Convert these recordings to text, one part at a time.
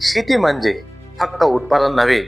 शेती म्हणजे फक्त उत्पादन नव्हे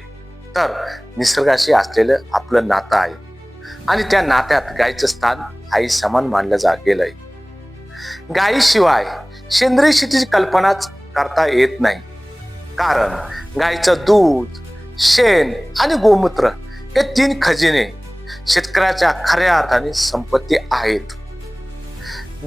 तर निसर्गाशी असलेलं आपलं नातं आहे. आणि त्या नात्यात गायीचं स्थान आई समान मानलं जा गेलंय. गायीशिवाय सेंद्रिय शेतीची कल्पनाच करता येत नाही. कारण गायीचं दूध शेण आणि गोमूत्र हे तीन खजिने शेतकऱ्याच्या खऱ्या अर्थाने संपत्ती आहेत.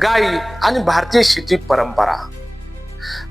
गायी आणि भारतीय शेती परंपरा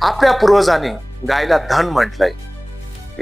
आपल्या पूर्वजांनी गायीला धन म्हटलंय.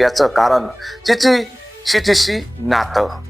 याचं कारण तिची शेतीशी नातं.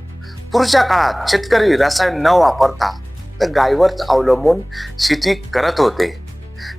पूर्वीच्या काळात शेतकरी रसायन न वापरता तर गायीवरच अवलंबून शेती करत होते.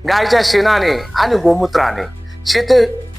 गायच्या शेणाने आणि गोमूत्राने शेते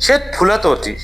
शेत फुलत होती.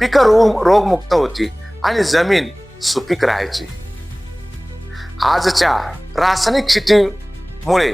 पिकं रोग रोगमुक्त होती आणि जमीन सुपीक राहायची. आजच्या रासायनिक शेतीमुळे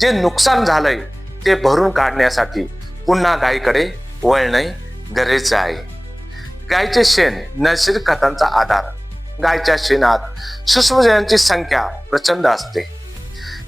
जे नुकसान झालंय ते भरून काढण्यासाठी पुन्हा गायीकडे वळणे गरजेचं आहे. गायीचे शेण नैसर्गिक खतांचा आधार. गायच्या शेणात सूक्ष्मजीवांची संख्या प्रचंड असते.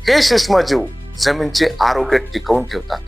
हे सूक्ष्मजीव जमीनचे आरोग्य टिकवून ठेवतात.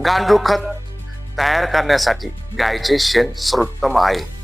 गांडूळ खत तयार करण्यासाठी गायीचे शेण सर्वोत्तम आहे.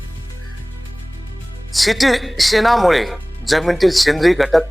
शेती शेणामुळे जमिनीतील सेंद्रिय घटक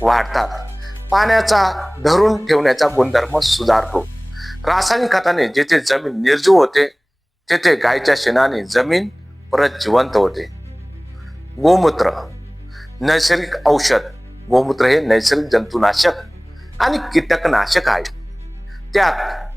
वाढतात. पाण्याचा धरून ठेवण्याचा गुणधर्म सुधारतो. रासायनिक खताने जेथे जमीन निर्जीव होते तेथे गायच्या शेणाने जमीन परत जिवंत होते. गोमूत्र नैसर्गिक औषध गोमूत्र हे नैसर्गिक जंतुनाशक आणि कीटकनाशक आहे. त्यात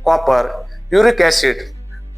कॉपर युरिक ऍसिड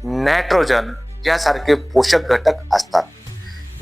नायट्रोजन यासारखे पोषक घटक असतात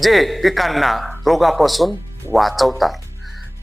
जे पिकांना रोगापासून वाचवतात.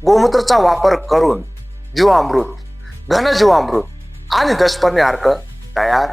गोमूत्राचा वापर करून जीवामृत घनजीवामृत आणि दशपर्णी अर्क तयार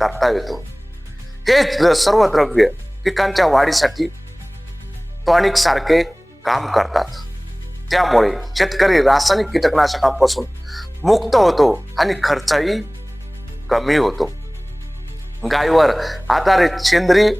करता येतो. हे सर्व द्रव्य पिकांच्या वाढीसाठी टॉनिक सारखे काम करतात. त्यामुळे शेतकरी रासायनिक कीटकनाशकांपासून मुक्त होतो आणि खर्चही कमी होतो. गायीवर आधारित सेंद्रिय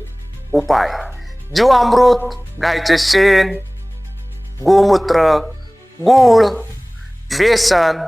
उपाय जीवामृत गायीचे शेण गोमूत्र गूळ बेसन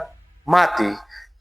माती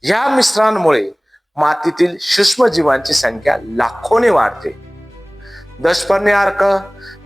या मिश्रणामुळे मातीतील सूक्ष्मजीवांची संख्या लाखोने वाढते. दशपर्णी अर्क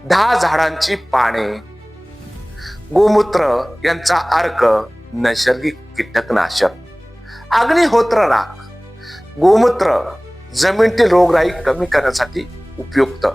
दहा झाडांची पाने गोमूत्र यांचा अर्क नैसर्गिक कीटकनाशक अग्निहोत्र राख गोमूत्र जमिनीतील रोगराई कमी करण्यासाठी उपयुक्त.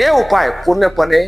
हे उपाय पूर्णपणे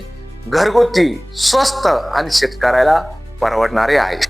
घरगुती स्वस्त आणि शेतकऱ्याला परवडणारे आहेत.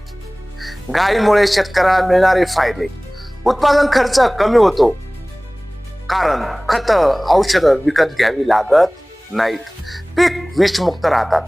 गायीमुळे शेतकऱ्याला मिळणारे फायदे. उत्पादन खर्च कमी होतो. कारण खत औषधं विकत घ्यावी लागत नाहीत. पीक विषमुक्त राहतात.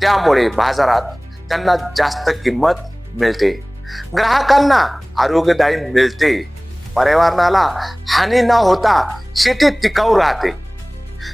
त्यामुळे बाजारात त्यांना जास्त किंमत मिळते. ग्राहकांना आरोग्यदायी मिळते. पर्यावरणाला हानी न होता शेती टिकाऊ राहते.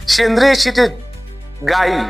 सेंद्रिय शेतीत गायी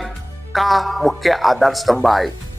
का मुख्य आधारस्तंभ आहे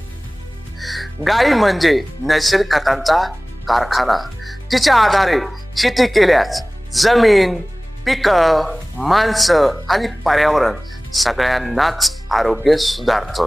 गाई म्हणजे नैसर्गिक खतांचा कारखाना. तिच्या आधारे शेती केल्यास जमीन पिक माणसं आणि पर्यावरण सगळ्यांनाच आरोग्य सुधारत.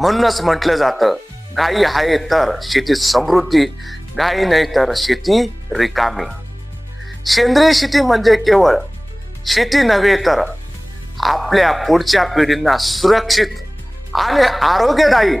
म्हणूनच म्हटलं जातं गाई आहे तर शेती समृद्धी गाई नाही तर शेती रिकामी. सेंद्रिय शेती म्हणजे केवळ शेती नव्हे तर आपल्या पुढच्या पिढींना सुरक्षित आणि आरोग्यदायी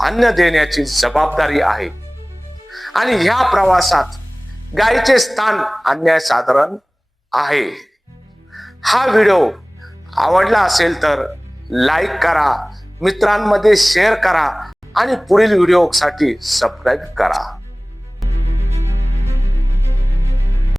अन्न देण्याची जबाबदारी आहे. आणि ह्या प्रवासात गायीचे स्थान अन्यायसाधारण आहे. हा व्हिडिओ आवडला असेल तर लाईक करा मित्रांमध्ये शेअर करा आणि पुढील व्हिडिओसाठी सबस्क्राईब करा.